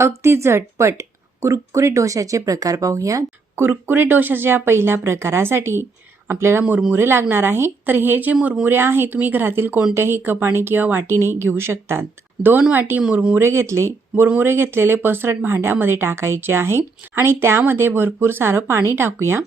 अगदी झटपट कुरकुरीत डोशाचे प्रकार पाहूया कुरकुरीत डोशाच्या पहिल्या प्रकारासाठी आपल्याला मुरमुरे लागणार आहे. तर हे जे मुरमुरे आहे तुम्ही घरातील कोणत्याही कपाने किंवा वाटीने घेऊ शकतात. दोन वाटी मुरमुरे घेतले. मुरमुरे घेतलेले पसरट भांड्यामध्ये टाकायचे आहे आणि त्यामध्ये भरपूर सारं पाणी टाकूया.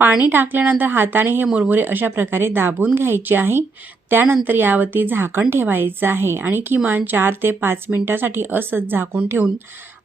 पाणी टाकल्यानंतर हाताने हे मुरमुरे अशा प्रकारे दाबून घ्यायचे आहे. त्यानंतर यावरती झाकण ठेवायचं आहे आणि किमान चार ते पाच मिनिटासाठी असंच झाकून ठेवून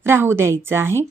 राहू द्यायचं आहे.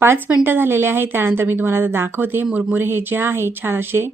पाच मिनटं झालेले आहे त्यानंतर मी तुम्हाला आता दाखवते. मुरमुरे हे जे आहे छान असे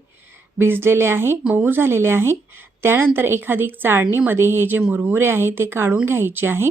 भिजलेले आहे मऊ झालेले आहे. त्यानंतर एखादी चाळणीमध्ये हे जे मुरमुरे आहे ते काढून घ्यायचे आहे.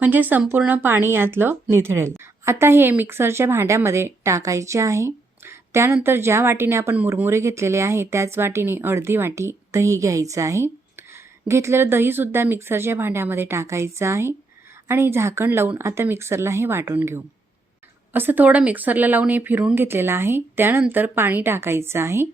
म्हणजे संपूर्ण पाणी यातलं निथळेल. आता हे मिक्सरच्या भांड्यामध्ये टाकायचे आहे. त्यानंतर ज्या वाटीने आपण मुरमुरे घेतलेले आहे त्याच वाटीने अर्धी वाटी दही घ्यायचं आहे. घेतलेलं दहीसुद्धा मिक्सरच्या भांड्यामध्ये टाकायचं आहे. आणि झाकण लावून आता मिक्सरला हे वाटून घेऊ. असं थोडं मिक्सरला लावून हे फिरून घेतलेलं आहे. त्यानंतर पाणी टाकायचं आहे.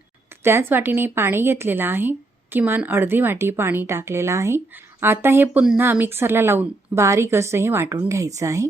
त्याच वाटीने पाणी घेतलेलं आहे. किमान अर्धी वाटी पाणी टाकलेलं आहे. आता हे पुन्हा मिक्सरला लावून बारीक असं हे वाटून घ्यायचं आहे.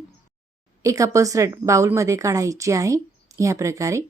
एका पसरट बाऊलमध्ये काढायची आहे. ह्या प्रकारे.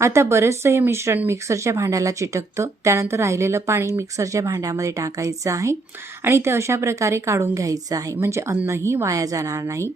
आता बरेचसं हे मिश्रण मिक्सरच्या भांड्याला चिटकतं. त्यानंतर राहिलेलं पाणी मिक्सरच्या भांड्यामध्ये टाकायचं आहे आणि ते अशा प्रकारे काढून घ्यायचं आहे. म्हणजे अन्नही वाया जाणार नाही.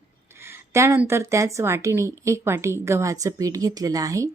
त्यानंतर त्याच वाटीने एक वाटी गव्हाचं पीठ घेतलेलं आहे.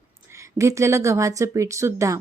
घेतलेलं गव्हाचं पीठसुद्धा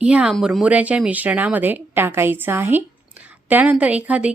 ह्या मुरमुऱ्याच्या मिश्रणामध्ये टाकायचं आहे. त्यानंतर एखादी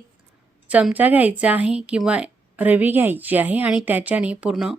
चमचा घ्यायचा आहे किंवा रवी घ्यायची आहे आणि त्याच्याने पूर्ण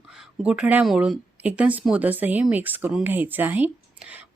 गुठड्या मोडून एकदम स्मूद असं हे मिक्स करून घ्यायचं आहे.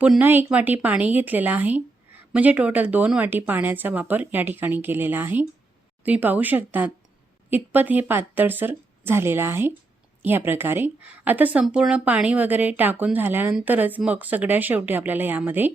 पुन्हा एक वाटी पाणी घेतलेलं आहे. म्हणजे टोटल दोन वाटी पाण्याचा वापर या ठिकाणी केलेला आहे. तुम्ही पाहू शकतात इतपत हे पातळसर झालेलं आहे. ह्या प्रकारे. आता संपूर्ण पाणी वगैरे टाकून झाल्यानंतरच मग सगळ्या शेवटी आपल्याला यामध्ये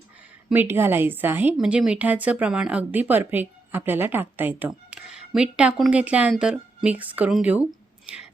मीठ घालायचं आहे. म्हणजे मिठाचं प्रमाण अगदी परफेक्ट आपल्याला टाकता येतं. मीठ टाकून घेतल्यानंतर मिक्स करून घेऊ.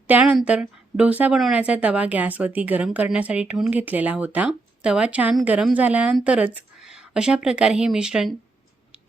त्यानंतर डोसा बनवण्याचा तवा गॅसवरती गरम करण्यासाठी ठेवून घेतलेला होता. तवा छान गरम झाल्यानंतरच अशा प्रकारे हे मिश्रण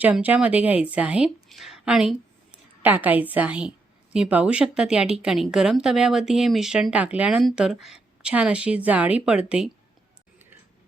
चमच्यामध्ये घ्यायचं आहे आणि टाकायचं आहे. तुम्ही पाहू शकतात या ठिकाणी गरम तव्यावरती हे मिश्रण टाकल्यानंतर छान अशी जाळी पडते.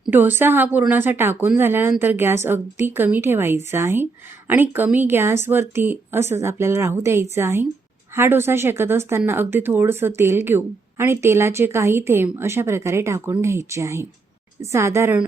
डोसा हा पूर्ण असा टाकून झाल्यानंतर गॅस अगदी कमी ठेवायचा आहे आणि कमी गॅसवरती असंच आपल्याला राहू द्यायचं आहे. हा डोसा शेकत असताना अगदी थोडंसं तेल घेऊ. आणि तेलाचे काही थेंब अशा प्रकारे टाकून घ्यायचे आहे. साधारण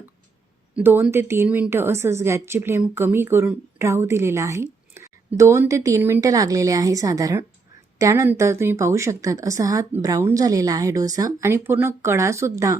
दोन ते तीन मिनटं असंच गॅसची फ्लेम कमी करून राहू दिलेला आहे. दोन ते तीन मिनटं लागलेले आहे साधारण. त्यानंतर तुम्ही पाहू शकतात असा हा ब्राऊन झालेला आहे डोसा आणि पूर्ण कडासुद्धा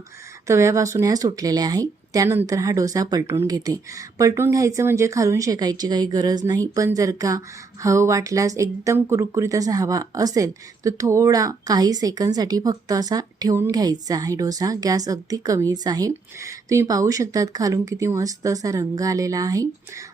तव्यापासून ह्या सुटलेल्या आहे. त्यानंतर हा डोसा पलटून घेते. पलटून घ्यायचं म्हणजे खालून शेकायची काही गरज नाही. पण जर का हवं वाटल्यास एकदम कुरकुरीत असा हवा असेल तर थोडा काही सेकंदसाठी फक्त असा ठेवून घ्यायचा आहे डोसा. गॅस अगदी कमीच आहे. तुम्ही पाहू शकतात खालून किती मस्त असा रंग आलेला आहे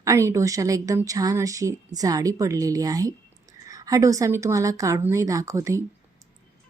आणि डोशाला एकदम छान अशी जाडी पडलेली आहे. हा डोसा मी तुम्हाला काढूनही दाखवते.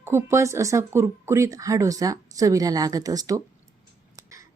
खूपच असा कुरकुरीत हा डोसा चवीला लागत असतो.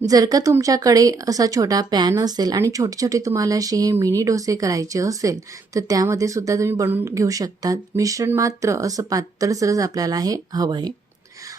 जर का तुमच्याकडे असा छोटा पॅन असेल आणि छोटे छोटे तुम्हाला असे हे मिनी डोसे करायचे असेल तर त्यामध्ये सुद्धा तुम्ही बनवून घेऊ शकतात. मिश्रण मात्र असं पातळसरच आपल्याला हे हवं आहे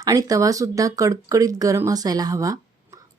आणि तवासुद्धा कडकडीत गरम असायला हवा.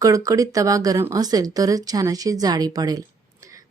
कडकडीत तवा गरम असेल तरच छान अशी जाळी पडेल.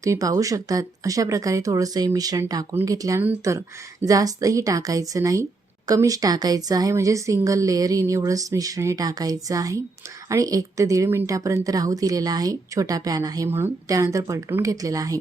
तुम्ही पाहू शकतात अशा प्रकारे थोडंसं हे मिश्रण टाकून घेतल्यानंतर जास्तही टाकायचं नाही. कमीच टाकायचं आहे. म्हणजे सिंगल लेअर इन एवढंच मिश्रण हे टाकायचं आहे. आणि एक ते दीड मिनटापर्यंत राहू दिलेला आहे. छोटा पॅन आहे म्हणून. त्यानंतर पलटून घेतलेला आहे.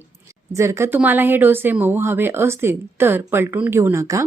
जर का तुम्हाला हे डोसे मऊ हवे असतील तर पलटून घेऊ नका.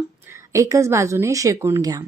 एकच बाजूने शेकून घ्या.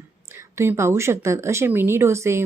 तुम्ही पाहू शकतात असे मिनी डोसे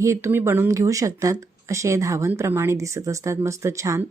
हे तुम्ही बनवून घेऊ शकतात. असे धावनप्रमाणे दिसत असतात. मस्त छान.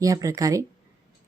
या प्रकारे.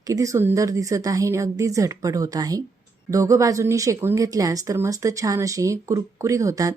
किती सुंदर दिसत आहे आणि अगदी झटपट होत आहे. दोघं बाजूंनी शेकून घेतल्यास तर मस्त छान अशी कुरकुरीत होतात.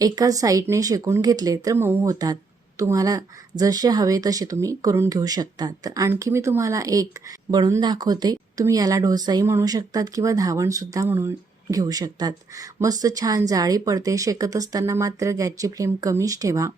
एकाच साईडने शेकून घेतले तर मऊ होतात. तुम्हाला जसे हवे तसे तुम्ही करून घेऊ शकतात. तर आणखी मी तुम्हाला एक बनवून दाखवते. तुम्ही याला डोसाही म्हणू शकतात किंवा धावण सुद्धा म्हणून घेऊ शकतात. मस्त छान जाळी पडते. शेकत असताना मात्र गॅसची फ्लेम कमीच ठेवा.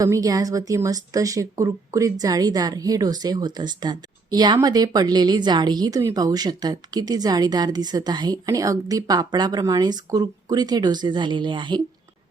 कमी गॅसवरती मस्त असे कुरकुरीत जाळीदार हे डोसे होत असतात. यामध्ये पडलेली जाळीही तुम्ही पाहू शकतात. किती जाळीदार दिसत आहे आणि अगदी पापडाप्रमाणेच कुरकुरीत हे डोसे झालेले आहे.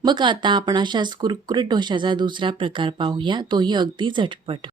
मग आता आपण अशाच कुरकुरीत डोशाचा दुसरा प्रकार पाहूया. तोही अगदी झटपट.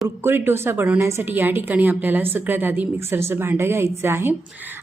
कुरकुरीत डोसा बनवण्यासाठी या ठिकाणी आपल्याला सगळ्यात आधी मिक्सरचं भांडं घ्यायचं आहे.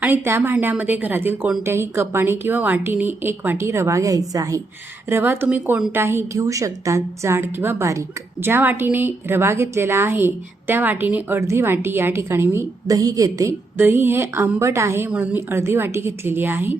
आणि त्या भांड्यामध्ये घरातील कोणत्याही कपाने किंवा वाटीने एक वाटी रवा घ्यायचा आहे. रवा तुम्ही कोणताही घेऊ शकता जाड किंवा बारीक. ज्या वाटीने रवा घेतलेला आहे त्या वाटीने अर्धी वाटी या ठिकाणी मी दही घेते. दही हे आंबट आहे म्हणून मी अर्धी वाटी घेतलेली आहे.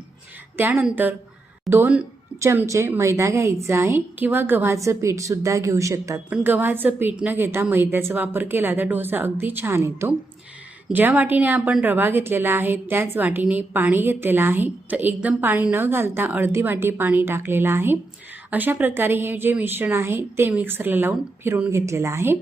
त्यानंतर दोन चमचे मैदा घ्यायचा आहे किंवा गव्हाचं पीठसुद्धा घेऊ शकतात. पण गव्हाचं पीठ न घेता मैद्याचा वापर केला तर डोसा अगदी छान येतो. ज्या वाटीने आपण रवा घेतलेला आहे त्याच वाटीने पाणी घेतलेलं आहे. तर एकदम पाणी न घालता अर्धी वाटी पाणी टाकलेलं आहे. अशा प्रकारे हे जे मिश्रण आहे ते मिक्सरला लावून फिरून घेतलेलं आहे.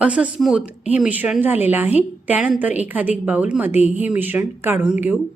असं स्मूथ हे मिश्रण झालेलं आहे. त्यानंतर एखादी बाऊलमध्ये हे मिश्रण काढून घेऊ.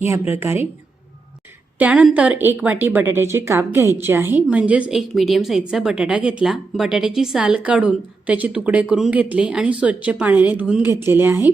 ह्या प्रकारे त्यानंतर एक वाटी बटाट्याचे काप घ्यायची आहे. म्हणजेच एक मीडियम साईजचा बटाटा घेतला. बटाट्याची साल काढून त्याचे तुकडे करून घेतले आणि स्वच्छ पाण्याने धुवून घेतलेले आहे.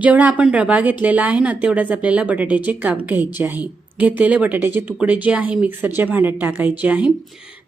जेवढा आपण रवा घेतलेला आहे ना तेवढाच आपल्याला बटाट्याचे काप घ्यायचे आहे. घेतलेले बटाट्याचे तुकडे जे आहे मिक्सरच्या भांड्यात टाकायचे आहे.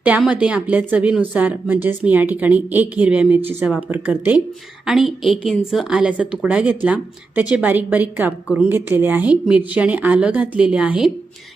त्यामध्ये आपल्या चवीनुसार म्हणजेच मी या ठिकाणी एक हिरव्या मिरचीचा वापर करते आणि एक इंच आल्याचा तुकडा घेतला. त्याचे बारीक बारीक काप करून घेतलेले आहे. मिरची आणि आलं घातलेले आहे.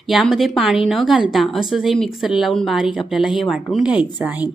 यामध्ये पाणी न घालता असंच हे मिक्सर लावून बारीक आपल्याला हे वाटून घ्यायचं आहे.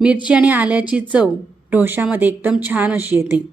मिरची आणि आल्याची चव ढोशामध्ये एकदम छान अशी येते.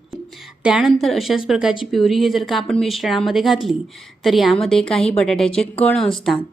त्यानंतर अशाच प्रकारची प्युरी हे जर का आपण मिश्रणामध्ये घातली तर यामध्ये काही बटाट्याचे कण असतात.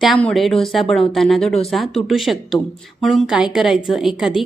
त्यामुळे डोसा बनवताना तो डोसा तुटू शकतो. म्हणून काय करायचं? एखादी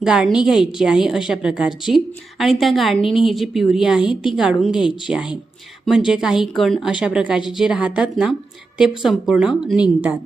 गाळणी घ्यायची आहे अशा प्रकारची आणि त्या गाळणीने ही जी प्युरी आहे ती गाळून घ्यायची आहे. म्हणजे काही कण अशा प्रकारचे जे राहतात ना ते संपूर्ण निघतात.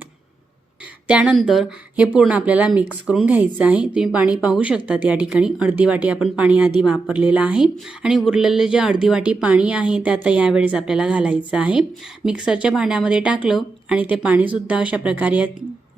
त्यानंतर हे पूर्ण आपल्याला मिक्स करून घ्यायचं आहे. तुम्ही पाणी पाहू शकतात या ठिकाणी. अर्धी वाटी आपण पाणी आधी वापरलेलं आहे. आणि उरलेलं जे अर्धी वाटी पाणी आहे ते आता यावेळेस आपल्याला घालायचं आहे. मिक्सरच्या भांड्यामध्ये टाकलं आणि ते पाणीसुद्धा अशा प्रकारे या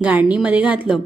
गाळणीमध्ये घातलं.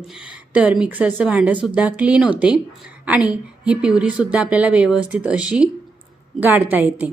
तर मिक्सरचं भांडंसुद्धा क्लीन होते आणि ही प्युरीसुद्धा आपल्याला व्यवस्थित अशी गाळता येते.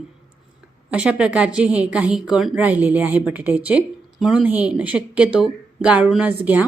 अशा प्रकारचे हे काही कण राहिलेले आहे बटाट्याचे. म्हणून हे शक्यतो गाळूनच घ्या.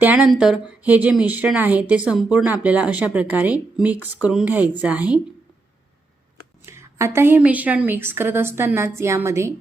त्यानंतर हे जे मिश्रण आहे ते संपूर्ण आपल्याला अशा प्रकारे मिक्स करून घ्यायचं आहे. आता हे मिश्रण मिक्स करत असतानाच यामध्ये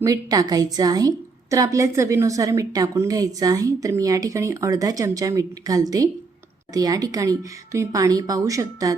मीठ टाकायचं आहे. तर आपल्या चवीनुसार मीठ टाकून घ्यायचं आहे. तर मी या ठिकाणी अर्धा चमचा मीठ घालते. तर या ठिकाणी तुम्ही पाणी पाहू शकतात.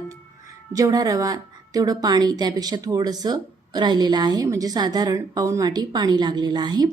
जेवढा रवा तेवढं पाणी त्यापेक्षा थोडंसं राहिलेलं आहे. म्हणजे साधारण पाऊण वाटी पाणी लागलेलं आहे.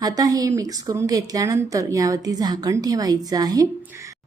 आता हे मिक्स करून घेतल्यानंतर यावरती झाकण ठेवायचं आहे.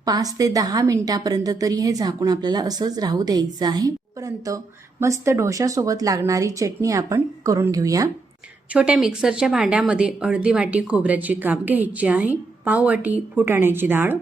पाच ते दहा मिनिटापर्यंत तरी हे झाकून आपल्याला असंच राहू द्यायचं आहे. पर्यंत मस्त डोशासोबत लागणारी चटणी आपण करून घेऊया. छोट्या मिक्सरच्या भांड्यामध्ये अर्धी वाटी खोबऱ्याची काप घ्यायची आहे. पाव वाटी फुटाण्याची डाळ.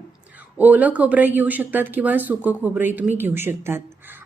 ओलं खोबरं घेऊ शकतात किंवा सुकं खोबरंही तुम्ही घेऊ शकतात.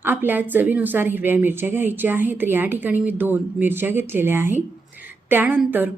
आपल्या चवीनुसार हिरव्या मिरच्या घ्यायच्या आहेत तर या ठिकाणी मी दोन मिरच्या घेतलेल्या आहे. त्यानंतर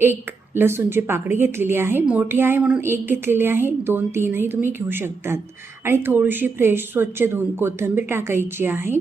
एक लसूणची पाकडी घेतलेली आहे. मोठी आहे म्हणून एक घेतलेली आहे. दोन तीनही तुम्ही घेऊ शकतात. आणि थोडीशी फ्रेश स्वच्छ धुवून कोथिंबीर टाकायची आहे.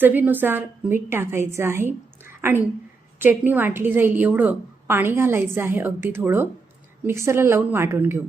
चवीनुसार मीठ टाकायचं आहे. आणि चटणी वाटली जाईल एवढं पाणी घालायचं आहे अगदी थोडं. मिक्सरला लावून वाटून घेऊ.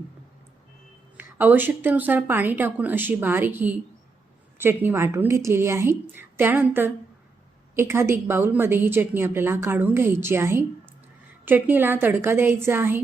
आवश्यकतेनुसार पाणी टाकून अशी बारीक ही चटणी वाटून घेतलेली आहे. त्यानंतर एखादी बाऊलमध्ये ही चटणी आपल्याला काढून घ्यायची आहे. चटणीला तडका द्यायचा आहे.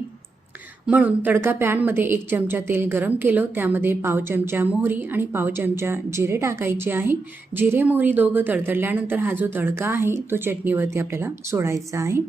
म्हणून तडका पॅनमध्ये एक चमचा तेल गरम केलं. त्यामध्ये पाव चमचा मोहरी आणि पाव चमचा जिरे टाकायचे आहे. जिरे मोहरी दोघं तडतडल्यानंतर हा जो तडका आहे तो चटणीवरती आपल्याला सोडायचा आहे.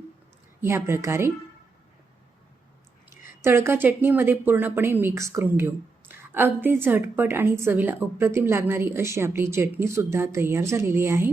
ह्या प्रकारे तडका चटणीमध्ये पूर्णपणे मिक्स करून घेऊ. अगदी झटपट आणि चवीला अप्रतिम लागणारी अशी आपली चटणीसुद्धा तयार झालेली आहे.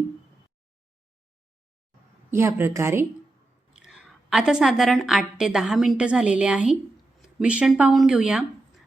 ह्या प्रकारे. आता साधारण आठ ते दहा मिनटं झालेले आहे. मिश्रण पाहून घेऊया.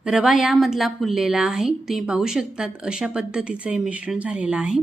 रवा यामधला फुललेला आहे. तुम्ही पाहू शकतात अशा पद्धतीचं हे मिश्रण झालेलं आहे.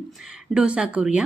डोसा करूया.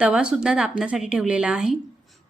तवासुद्धा तापण्यासाठी ठेवलेला आहे.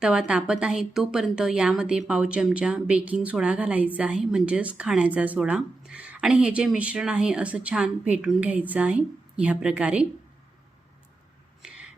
तवा तापत आहे तोपर्यंत यामध्ये पाव चमचा बेकिंग सोडा घालायचा आहे. म्हणजेच खाण्याचा सोडा. आणि हे जे मिश्रण आहे असं छान फेटून घ्यायचं आहे. ह्या प्रकारे.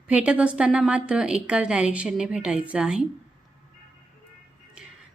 फेटत असताना मात्र एकाच डायरेक्शनने फेटायचं आहे.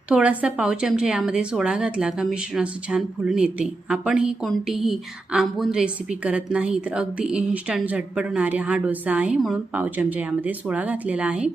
थोडासा पाव चमचा यामध्ये सोडा घातला का मिश्रण असं छान फुलून येते. आपण ही कोणतीही आंबून रेसिपी करत नाही तर अगदी इन्स्टंट झटपट होणारे हा डोसा आहे म्हणून पाव चमचा यामध्ये सोडा घातलेला आहे.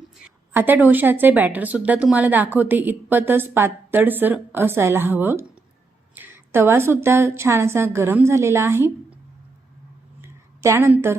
आता डोशाचे बॅटरसुद्धा तुम्हाला दाखवते. इतपतच पातळसर असायला हवं. तवासुद्धा छान असा गरम झालेला आहे. त्यानंतर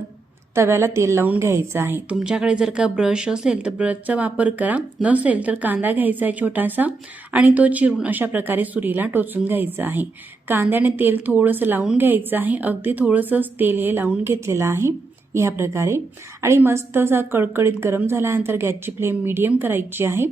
तव्याला तेल लावून घ्यायचं आहे. तुमच्याकडे जर का ब्रश असेल तर ब्रशचा वापर करा. नसेल तर कांदा घ्यायचा आहे छोटासा आणि तो चिरून अशा प्रकारे सुरीला टोचून घ्यायचा आहे. कांद्याने तेल थोडंसं लावून घ्यायचं आहे. अगदी थोडंसंच तेल हे लावून घेतलेलं आहे. ह्या प्रकारे. आणि मस्त असा कडकडीत गरम झाल्यानंतर गॅसची फ्लेम मीडियम करायची आहे.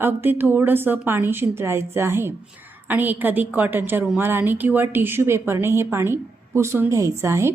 अगदी थोडंसं पाणी शिंतळायचं आहे. आणि एखादी कॉटनच्या रुमालाने किंवा टिश्यू पेपरने हे पाणी पुसून घ्यायचं आहे.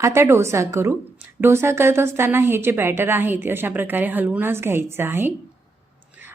आता डोसा करू. डोसा करत असताना हे जे बॅटर आहे ते अशा प्रकारे हलवूनच घ्यायचं आहे.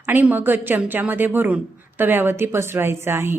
आणि मगच चमच्यामध्ये भरून तव्यावरती पसरवायचं आहे.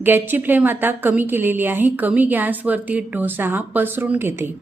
गॅसची फ्लेम आता कमी केलेली आहे. कमी गॅसवरती डोसा हा पसरून घेते.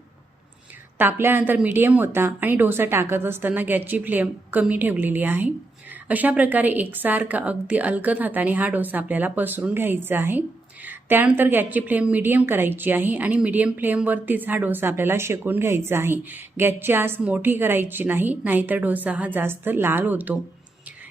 तापल्यानंतर मीडियम होता आणि डोसा टाकत असताना गॅसची फ्लेम कमी ठेवलेली आहे. अशा प्रकारे एकसारखा अगदी अलगद हाताने हा डोसा आपल्याला पसरून घ्यायचा आहे. त्यानंतर गॅसची फ्लेम मीडियम करायची आहे आणि मीडियम फ्लेमवरतीच हा डोसा आपल्याला शेकून घ्यायचा आहे. गॅसची आस मोठी करायची नाही नाहीतर डोसा हा जास्त लाल होतो.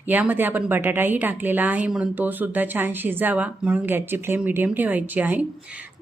यामध्ये आपण बटाटाही टाकलेला आहे म्हणून तो सुद्धा छान शिजावा म्हणून गॅसची फ्लेम मिडियम ठेवायची आहे.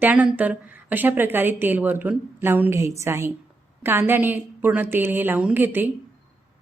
त्यानंतर अशा प्रकारे तेल वरतून लावून घ्यायचं आहे. कांद्याने पूर्ण तेल हे लावून घेते.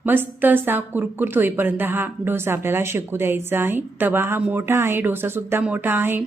मस्त असा कुरकुरीत होईपर्यंत हा डोसा आपल्याला शेकू द्यायचा आहे. तवा हा मोठा आहे डोसासुद्धा मोठा आहे.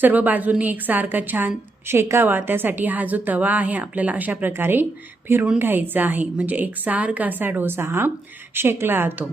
सर्व बाजूंनी एकसारखा छान शेकावा त्यासाठी हा जो तवा आहे आपल्याला अशा प्रकारे फिरून घ्यायचा आहे. म्हणजे एकसारखा असा डोसा हा शेकला जातो.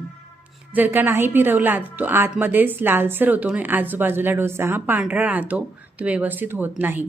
जर का नाही फिरवला तो आतमध्येच लालसर होतो आणि आजूबाजूला डोसा हा पांढरा राहतो. तो व्यवस्थित होत नाही.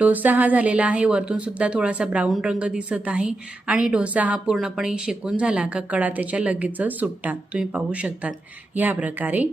डोसा हा झालेला आहे. वरतून सुद्धा थोडासा ब्राऊन रंग दिसत आहे आणि डोसा हा पूर्णपणे शेकून झाला का कडा त्याच्या लगेचच सुटतात. तुम्ही पाहू शकतात. या प्रकारे.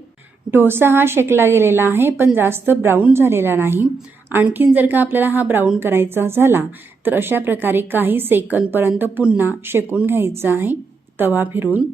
डोसा हा शेकला गेलेला आहे पण जास्त ब्राऊन झालेला नाही. आणखीन जर का आपल्याला हा ब्राऊन करायचा झाला तर अशा प्रकारे काही सेकंदपर्यंत पुन्हा शेकून घ्यायचा आहे. तवा फिरून.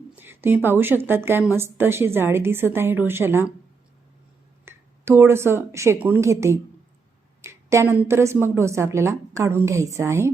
तुम्ही पाहू शकतात काय मस्त अशी जाडी दिसत आहे डोशाला थोडंसं शेकून घेते. त्यानंतरच मग डोसा आपल्याला काढून घ्यायचा आहे.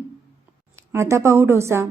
आता पाहू डोसा.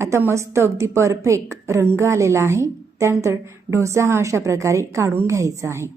आता मस्त अगदी परफेक्ट रंग आलेला आहे. त्यानंतर डोसा हा अशा प्रकारे काढून घ्यायचा आहे.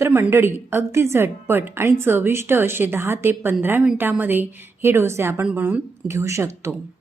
तर मंडळी अगदी झटपट आणि चविष्ट असे दहा ते पंधरा मिनिटामध्ये हे डोसे आपण बनवून घेऊ शकतो.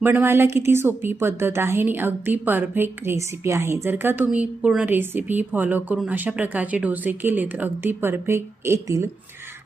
बनवायला किती सोपी पद्धत आहे आणि अगदी परफेक्ट रेसिपी आहे. जर का तुम्ही पूर्ण रेसिपी फॉलो करून अशा प्रकारचे डोसे केले तर अगदी परफेक्ट येतील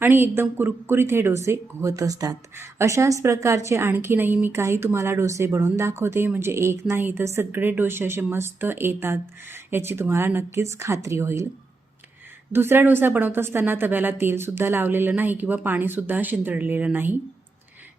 आणि एकदम कुरकुरीत हे डोसे होत असतात. अशाच प्रकारचे आणखीनही मी काही तुम्हाला डोसे बनवून दाखवते. म्हणजे एक नाही तर सगळे डोसे असे मस्त येतात याची तुम्हाला नक्कीच खात्री होईल. दुसरा डोसा बनवत असताना तव्याला तेलसुद्धा लावलेलं नाही किंवा पाणीसुद्धा शिंतळलेलं नाही.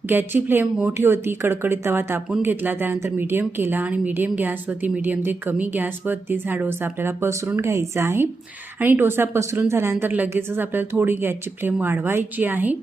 गॅसची फ्लेम मोठी होती कडकडीत तवा तापून घेतला त्यानंतर मीडियम केला आणि मीडियम गॅसवरती मीडियम ते कमी गॅसवरती हा डोसा आपल्याला पसरून घ्यायचा आहे. आणि डोसा पसरून झाल्यानंतर लगेचच आपल्याला थोडी गॅसची फ्लेम वाढवायची आहे.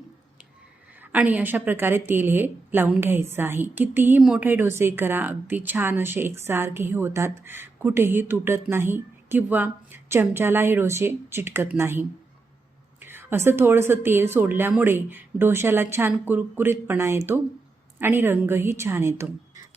आणि अशा प्रकारे तेल हे लावून घ्यायचं आहे. कितीही मोठे डोसे करा अगदी छान असे एकसारखेही होतात. कुठेही तुटत नाही किंवा चमच्याला हे डोसे चिटकत नाही. असं थोडंसं तेल सोडल्यामुळे डोशाला छान कुरकुरीतपणा येतो आणि रंगही छान येतो.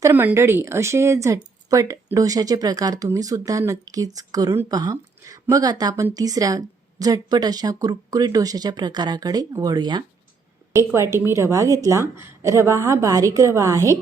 तर मंडळी असे झटपट डोशाचे प्रकार तुम्ही सुद्धा नक्कीच करून पहा. मग आता आपण तिसऱ्या झटपट अशा कुरकुरीत डोशाच्या प्रकाराकडे वळूया. एक वाटी मी रवा घेतला. रवा हा बारीक रवा आहे.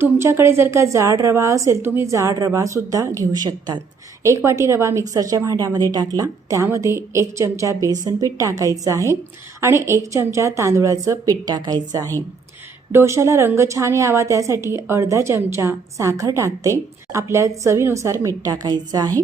तुमच्याकडे जर का जाड रवा असेल तुम्ही जाड रवासुद्धा घेऊ शकतात. एक वाटी रवा मिक्सरच्या भांड्यामध्ये टाकला. त्यामध्ये एक चमचा बेसन पीठ टाकायचं आहे आणि एक चमचा तांदूळाचं पीठ टाकायचं आहे. डोशाला रंग छान यावा त्यासाठी अर्धा चमचा साखर टाकते. आपल्या चवीनुसार मीठ टाकायचं आहे.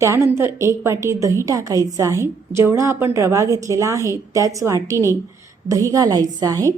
त्यानंतर एक वाटी दही टाकायचं आहे. जेवढा आपण रवा घेतलेला आहे त्याच वाटीने दही घालायचं आहे.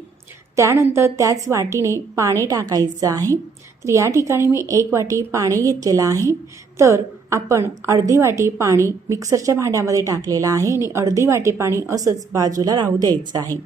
त्यानंतर त्याच वाटीने पाणी टाकायचं आहे. तर या ठिकाणी मी एक वाटी पाणी घेतलेलं आहे. तर आपण अर्धी वाटी पाणी मिक्सरच्या भांड्यामध्ये टाकलेलं आहे आणि अर्धी वाटी पाणी असंच बाजूला राहू द्यायचं आहे.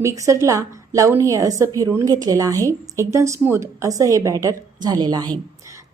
मिक्सरला लावून हे असं फिरून घेतलेलं आहे. एकदम स्मूथ असं हे बॅटर झालेलं आहे.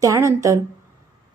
त्यानंतर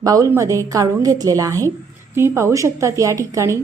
बाऊलमध्ये काढून घेतलेलं आहे. तुम्ही पाहू शकतात या ठिकाणी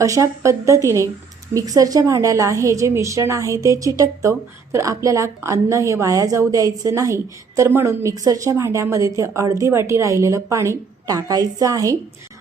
अशा पद्धतीने मिक्सरच्या भांड्याला हे जे मिश्रण आहे ते चिटकतं. तर आपल्याला अन्न हे वाया जाऊ द्यायचं नाही. तर म्हणून मिक्सरच्या भांड्यामध्ये ते अर्धी वाटी राहिलेलं पाणी टाकायचं आहे.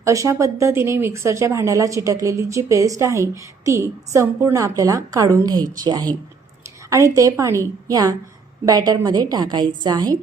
अशा पद्धतीने मिक्सरच्या भांड्याला चिटकलेली जी पेस्ट आहे ती संपूर्ण आपल्याला काढून घ्यायची आहे. आणि ते पाणी या बॅटरमध्ये टाकायचं आहे.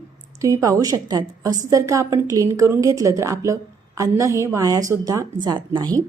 तुम्ही पाहू शकतात. असं जर का आपण क्लीन करून घेतलं तर आपलं अन्न हे वायासुद्धा जात नाही.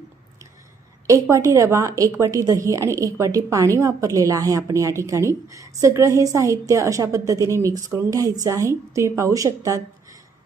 एक वाटी रवा एक वाटी दही आणि एक वाटी पाणी वापरलेलं आहे आपण या ठिकाणी. सगळं हे साहित्य अशा पद्धतीने मिक्स करून घ्यायचं आहे. तुम्ही पाहू शकतात.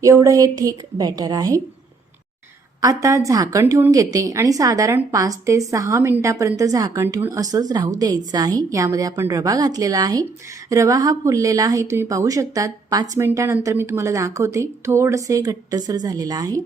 एवढं हे ठीक बॅटर आहे. आता झाकण ठेवून घेते आणि साधारण पाच ते सहा मिनटापर्यंत झाकण ठेवून असंच राहू द्यायचं आहे. यामध्ये आपण रवा घातलेला आहे. रवा हा फुललेला आहे तुम्ही पाहू शकतात. पाच मिनटानंतर मी तुम्हाला दाखवते. थोडंसे घट्टसर झालेला आहे.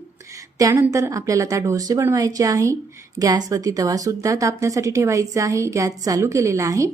त्यानंतर आपल्याला आता डोसे बनवायचे आहे. गॅसवरती तवासुद्धा तापण्यासाठी ठेवायचा आहे. गॅस चालू केलेला आहे.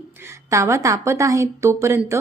तावा तापत आहे तोपर्यंत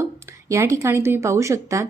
या ठिकाणी तुम्ही पाहू शकतात.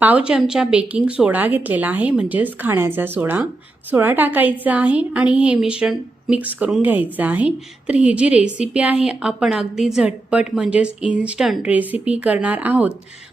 पाव चमचा बेकिंग सोडा घेतलेला आहे म्हणजेच खाण्याचा सोडा. सोडा टाकायचा आहे आणि हे मिश्रण मिक्स करून घ्यायचं आहे. तर ही जी रेसिपी आहे आपण अगदी झटपट म्हणजेच इन्स्टंट रेसिपी करणार आहोत.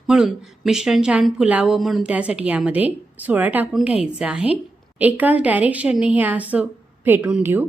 म्हणून मिश्रण छान फुलावं म्हणून त्यासाठी यामध्ये सोडा टाकून घ्यायचा आहे. एकाच डायरेक्शनने हे असं फेटून घेऊ.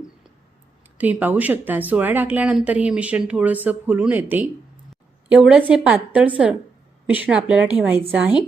तुम्ही पाहू शकता सोडा टाकल्यानंतर हे मिश्रण थोडंसं फुलून येते. एवढंच हे पातळसर मिश्रण आपल्याला ठेवायचं आहे.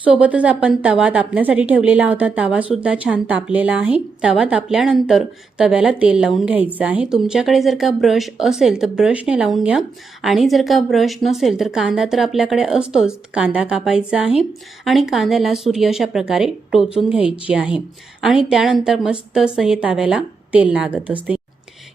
सोबतच आपण तवा तापण्यासाठी ठेवलेला होता. तवासुद्धा छान तापलेला आहे. तवा तापल्यानंतर तव्याला तेल लावून घ्यायचं आहे. तुमच्याकडे जर का ब्रश असेल तर ब्रशने लावून घ्या. आणि जर का ब्रश नसेल तर कांदा तर आपल्याकडे असतोच. कांदा कापायचा आहे आणि कांद्याला सूर्य अशा प्रकारे टोचून घ्यायची आहे. आणि त्यानंतर मस्त असं हे ताव्याला तेल लागत असते.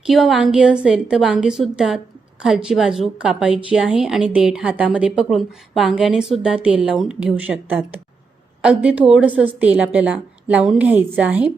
किंवा वांगी असेल तर वांगीसुद्धा खालची बाजू कापायची आहे आणि देठ हातामध्ये पकडून वांग्याने सुद्धा तेल लावून घेऊ शकतात. अगदी थोडंसंच तेल आपल्याला लावून घ्यायचं आहे.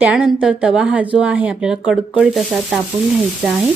त्यानंतर तवा हा जो आहे आपल्याला कडकडीत असा तापून घ्यायचा आहे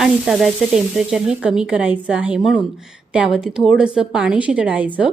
आणि तव्याचं टेम्परेचर हे कमी करायचं आहे म्हणून त्यावरती थोडंसं पाणी शितडायचं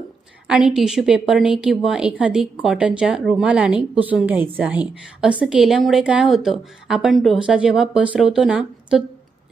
आणि टिश्यू पेपरने किंवा एखादी कॉटनच्या रुमालाने पुसून घ्यायचं आहे. असं केल्यामुळे काय होतं आपण डोसा जेव्हा पसरवतो ना तो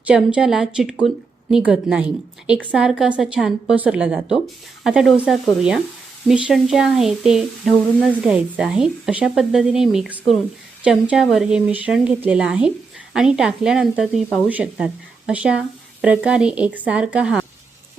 चमच्याला चिटकून निघत नाही. एकसारखा असा छान पसरला जातो. आता डोसा करूया. मिश्रण जे आहे ते ढवळूनच घ्यायचं आहे. अशा पद्धतीने मिक्स करून चमच्यावर हे मिश्रण घेतलेलं आहे आणि टाकल्यानंतर तुम्ही पाहू शकतात अशा प्रकारे एकसारखा हा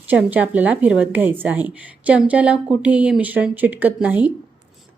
चमचा आपल्याला फिरवत घ्यायचा आहे. चमच्याला कुठेही हे मिश्रण चिटकत नाही.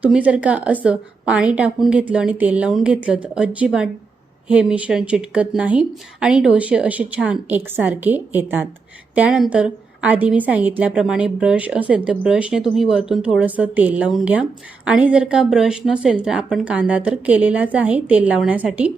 तुम्ही जर का असं पाणी टाकून घेतलं आणि तेल लावून घेतलं तर अजिबात हे मिश्रण चिटकत नाही आणि डोसे असे छान एकसारखे येतात. त्यानंतर आधी मी सांगितल्याप्रमाणे ब्रश असेल तर ब्रशने तुम्ही वरतून थोडंसं तेल लावून घ्या. आणि जर का ब्रश नसेल तर आपण कांदा तर केलेलाच आहे तेल लावण्यासाठी.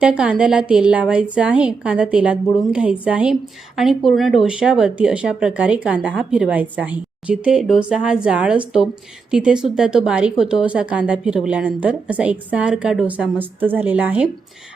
त्या कांद्याला तेल लावायचं आहे कांदा तेलात बुडवून घ्यायचा आहे आणि पूर्ण डोश्यावरती अशा प्रकारे कांदा हा फिरवायचा आहे. जिथे डोसा हा जाड असतो तिथे सुद्धा तो बारीक होतो असा कांदा फिरवल्यानंतर असा एकसारखा डोसा मस्त झालेला आहे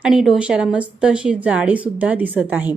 आणि डोशाला मस्त अशी जाडीसुद्धा दिसत आहे.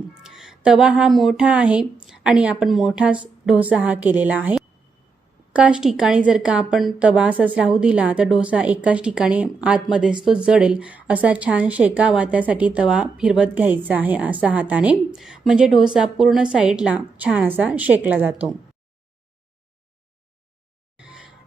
तवा हा मोठा आहे आणि आपण मोठाच डोसा हा केलेला आहे. एकाच ठिकाणी जर का आपण तवा असाच राहू दिला तर डोसा एकाच ठिकाणी आतमध्येच तो जडेल असा छान शेकावा त्यासाठी तवा फिरवत घ्यायचा आहे असा हाताने. म्हणजे डोसा पूर्ण साईडला छान असा शेकला जातो.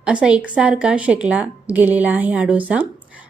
असा एकसारखा शेकला गेलेला आहे हा डोसा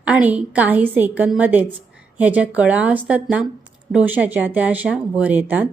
आणि काही सेकंदमध्येच ह्या ज्या कळा असतात ना डोशाच्या त्या अशा वर येतात.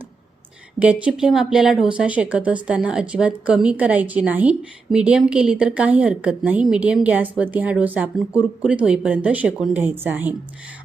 गॅसची फ्लेम आपल्याला डोसा शेकत असताना अजिबात कमी करायची नाही. मीडियम केली तर काही हरकत नाही. मीडियम गॅसवरती हा डोसा आपण कुरकुरीत होईपर्यंत शेकून घ्यायचा आहे.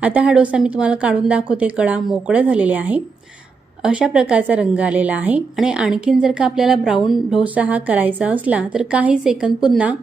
आता हा डोसा मी तुम्हाला काढून दाखवते. कळा मोकळ्या झालेल्या आहे. अशा प्रकारचा रंग आलेला आहे. आणि आणखीन जर का आपल्याला ब्राऊन डोसा हा करायचा असला तर काही सेकंद पुन्हा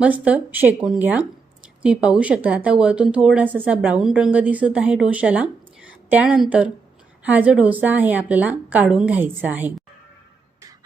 मस्त शेकून घ्या. तुम्ही पाहू शकता आता वरतून थोडासा असा ब्राऊन रंग दिसत आहे डोशाला त्यानंतर हा जो डोसा आहे आपल्याला काढून घ्यायचा आहे.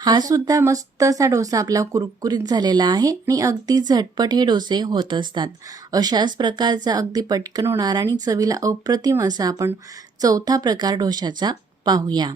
हा सुद्धा मस्त असा डोसा आपला कुरकुरीत झालेला आहे आणि अगदी झटपट हे डोसे होत असतात. अशाच प्रकारचा अगदी पटकन होणार आणि चवीला अप्रतिम असा आपण चौथा प्रकार डोशाचा पाहूया.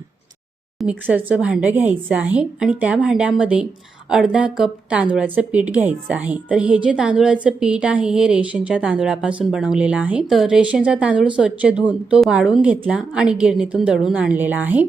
मिक्सरचं भांडं घ्यायचं आहे आणि त्या भांड्यामध्ये अर्धा कप तांदूळाचं पीठ घ्यायचं आहे. तर हे जे तांदूळाचं पीठ आहे हे रेशनच्या तांदूळापासून बनवलेलं आहे. तर रेशनचा तांदूळ स्वच्छ धुवून तो वाळून घेतला आणि गिरणीतून दळून आणलेला आहे.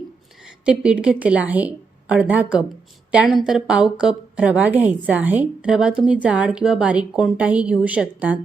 ते पीठ घेतलेलं आहे अर्धा कप. त्यानंतर पाव कप रवा घ्यायचा आहे. रवा तुम्ही जाड किंवा बारीक कोणताही घेऊ शकतात.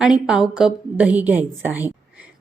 आणि पाव कप दही घ्यायचं आहे.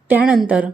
त्यानंतर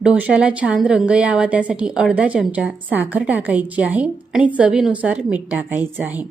डोशाला छान रंग यावा त्यासाठी अर्धा चमचा साखर टाकायची आहे आणि चवीनुसार मीठ टाकायचं आहे.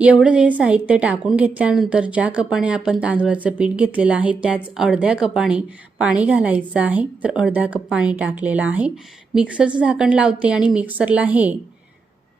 एवढं जे साहित्य टाकून घेतल्यानंतर ज्या कपाने आपण तांदूळाचं पीठ घेतलेलं आहे त्याच अर्ध्या कपाने पाणी घालायचं आहे. तर अर्धा कप पाणी टाकलेलं आहे. मिक्सरचं झाकण लावते आणि मिक्सरला हे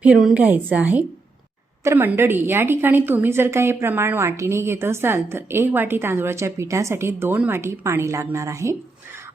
फिरून घ्यायचं आहे. तर मंडळी या ठिकाणी तुम्ही जर का हे प्रमाण वाटीने घेत असाल तर एक वाटी तांदूळाच्या पिठासाठी दोन वाटी पाणी लागणार आहे.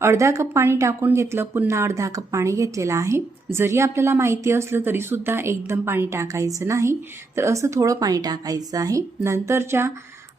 अर्धा कप पाणी टाकून घेतलं पुन्हा अर्धा कप पाणी घेतलेलं आहे. जरी आपल्याला माहिती असलं तरीसुद्धा एकदम पाणी टाकायचं नाही. तर असं थोडं पाणी टाकायचं आहे. नंतरच्या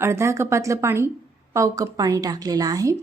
अर्धा कपातलं पाणी पाव कप पाणी टाकलेलं आहे.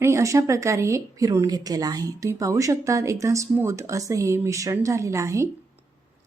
आणि अशा प्रकारे हे फिरवून घेतलेलं आहे. तुम्ही पाहू शकता एकदम स्मूथ असं हे मिश्रण झालेलं आहे.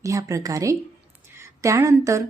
ह्या प्रकारे. त्यानंतर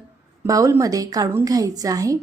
बाऊलमध्ये काढून घ्यायचं आहे.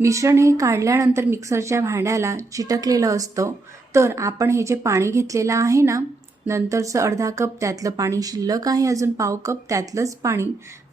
मिश्रण हे काढल्यानंतर मिक्सरच्या भांड्याला चिटकलेलं असतं. तर आपण हे जे पाणी घेतलेलं आहे ना नंतरचं अर्धा कप त्यातलं पाणी शिल्लक आहे अजून पाव कप त्यातलंच पाणी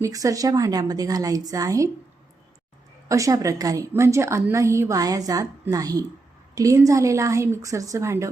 मिक्सरच्या भांड्यामध्ये घालायचं आहे. अशा प्रकारे म्हणजे अन्नही वाया जात नाही. क्लीन झालेलं आहे मिक्सरचं भांडं.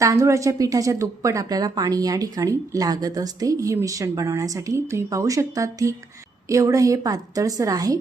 तांदूळाच्या पिठाच्या दुप्पट आपल्याला पाणी या ठिकाणी लागत असते. हे मिश्रण बनवण्यासाठी तुम्ही पाहू शकता ठीक एवढं हे पातळसर आहे.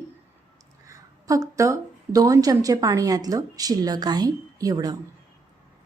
फक्त दोन चमचे पाणी यातलं शिल्लक आहे एवढं.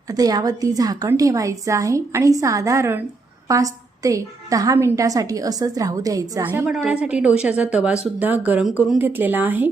आता यावरती झाकण ठेवायचं आहे आणि साधारण पाच ते दहा मिनिटासाठी असंच राहू द्यायचं आहे. बनवण्यासाठी डोशाचा तवा सुद्धा गरम करून घेतलेला आहे.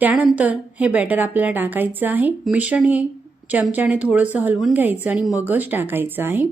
त्यानंतर हे बॅटर आपल्याला टाकायचं आहे. मिश्रण हे चमच्याने थोडंसं हलवून घ्यायचं आणि मगच टाकायचं आहे.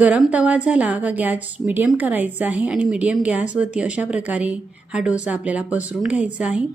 गरम तवा झाला का गॅस मिडियम करायचा आहे आणि मिडियम गॅसवरती अशा प्रकारे हा डोसा आपल्याला पसरून घ्यायचा आहे.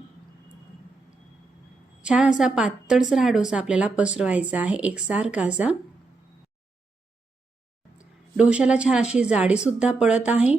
छान असा पातळसर हा डोसा आपल्याला पसरवायचा आहे. एकसारखा असा. डोशाला छान अशी जाडीसुद्धा पडत आहे.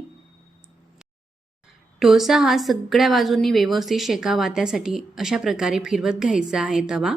डोसा हा सगळ्या बाजूंनी व्यवस्थित शेकावा त्यासाठी अशा प्रकारे फिरवत घ्यायचा आहे तवा.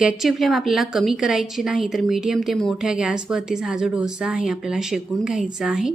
गॅसची फ्लेम आपल्याला कमी करायची नाही तर मीडियम ते मोठ्या गॅसवरतीच हा जो डोसा आहे आपल्याला शेकून घ्यायचा आहे.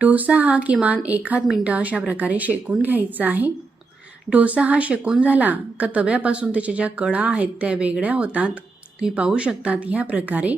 डोसा हा किमान एखाद मिनटं अशा प्रकारे शेकून घ्यायचा आहे. डोसा हा शेकून झाला का तव्यापासून त्याच्या ज्या कडा आहेत त्या वेगळ्या होतात? तुम्ही पाहू शकतात ह्या प्रकारे.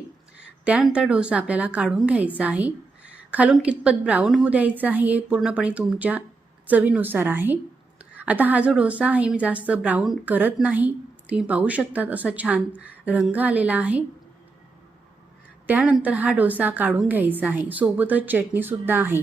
त्यानंतर डोसा आपल्याला काढून घ्यायचा आहे. खालून कितपत ब्राऊन होऊ द्यायचा आहे हे पूर्णपणे तुमच्या चवीनुसार आहे. आता हा जो डोसा आहे मी जास्त ब्राऊन करत नाही. तुम्ही पाहू शकतात असा छान रंग आलेला आहे. त्यानंतर हा डोसा काढून घ्यायचा आहे. सोबतच चटणीसुद्धा आहे.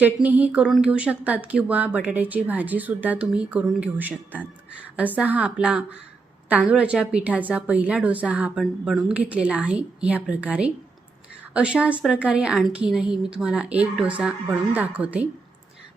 चटणीही करून घेऊ शकतात किंवा बटाट्याची भाजीसुद्धा तुम्ही करून घेऊ शकतात. असा हा आपला तांदूळाच्या पिठाचा पहिला डोसा हा आपण बनवून घेतलेला आहे. ह्या प्रकारे. अशाच प्रकारे आणखीनही मी तुम्हाला एक डोसा बनवून दाखवते.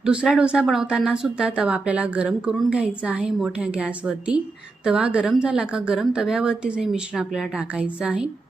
दुसरा डोसा बनवताना सुद्धा तवा आपल्याला गरम करून घ्यायचा आहे मोठ्या गॅसवरती. तवा गरम झाला का गरम तव्यावरतीच हे मिश्रण आपल्याला टाकायचं आहे.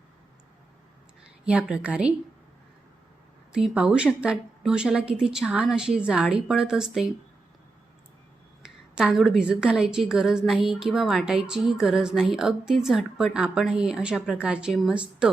ह्या प्रकारे. तुम्ही पाहू शकता ढोशाला किती छान अशी जाळी पडत असते. तांदूळ भिजत घालायची गरज नाही किंवा वाटायचीही गरज नाही. अगदी झटपट आपण हे अशा प्रकारचे मस्त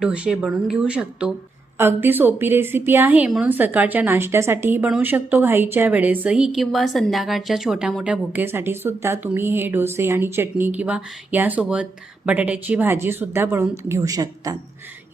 डोसे बनवून घेऊ शकतो. अगदी सोपी रेसिपी आहे म्हणून सकाळच्या नाश्त्यासाठीही बनवू शकतो. घाईच्या वेळेसही किंवा संध्याकाळच्या छोट्या मोठ्या भुकेसाठी सुद्धा तुम्ही हे डोसे आणि चटणी किंवा यासोबत बटाट्याची भाजीसुद्धा बनवून घेऊ शकतात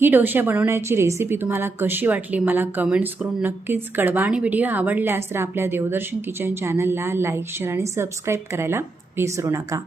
ही डोशा बनवण्याची रेसिपी तुम्हाला कशी वाटली मला कमेंट्स करून नक्कीच कळवा. आणि व्हिडिओ आवडल्यास तर आपल्या देवदर्शन किचन चॅनलला लाईक शेअर आणि सबस्क्राईब करायला विसरू नका.